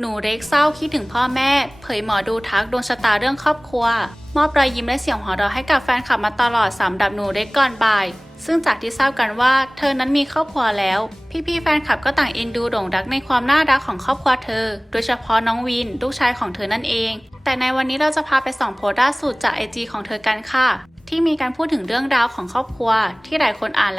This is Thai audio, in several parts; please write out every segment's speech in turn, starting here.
หนูเล็กเศร้าคิดถึงพ่อแม่ เผยหมอดูทักดวงชะตาเรื่องครอบครัว มอบรอยยิ้มและเสียงหัวเราะให้กับแฟนคลับมาตลอดสำหรับหนูเล็กก่อนบ่าย ซึ่งจากที่ทราบกันว่า เธอนั้นมีครอบครัวแล้ว พี่ๆแฟนคลับก็ต่างเอ็นดูโด่งดังในความน่ารักของครอบครัวเธอ โดยเฉพาะน้องวินลูกชายของเธอนั่นเอง แต่ในวันนี้เราจะพาไปส่องโพสต์ล่าสุดจากไอจีของเธอกันค่ะ ที่มีการพูดถึงเรื่องราวของครอบครัว ที่หลายคนอ่านแ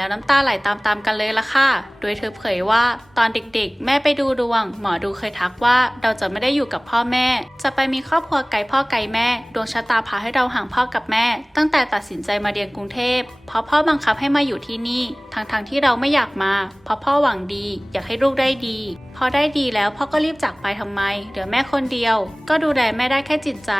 ล้วน้ำตาไหลตามๆกันเลยละค่ะ โดยเธอเผยว่าตอนเด็กๆ แม่ไปดูดวง หมอดูเคยทักว่าเราจะไม่ได้อยู่กับพ่อแม่ จะไปมีครอบครัวไกลพ่อไกลแม่ ดวงชะตาพาให้เราห่างพ่อกับแม่ ตั้งแต่ตัดสินใจมาเรียนกรุงเทพเพราะพ่อบังคับให้มาอยู่ที่นี่ทั้งๆที่เราไม่อยากมา เพราะพ่อหวังดี อยากให้ลูกได้ดี พอได้ดีแล้วพ่อก็รีบจากไปทำไมเดี๋ยวแม่คนเดียว ก็ดูแลแม่ได้แค่จิตใจ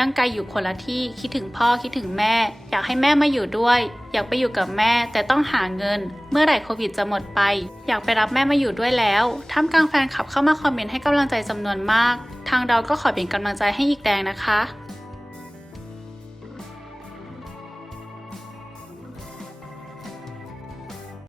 ร่างกายอยู่คนละที่คิดถึงพ่อคิดถึงแม่ อยากให้แม่มาอยู่ด้วย อยากไปอยู่กับแม่แต่ต้องหาเงิน เมื่อไหร่โควิดจะหมดไป อยากไปรับแม่มาอยู่ด้วยแล้วท่ามกลางแฟนคลับเข้ามาคอมเมนต์ให้กำลังใจจำนวนมาก ทางเราก็ขอเป็นกำลังใจให้อีกแรงนะคะ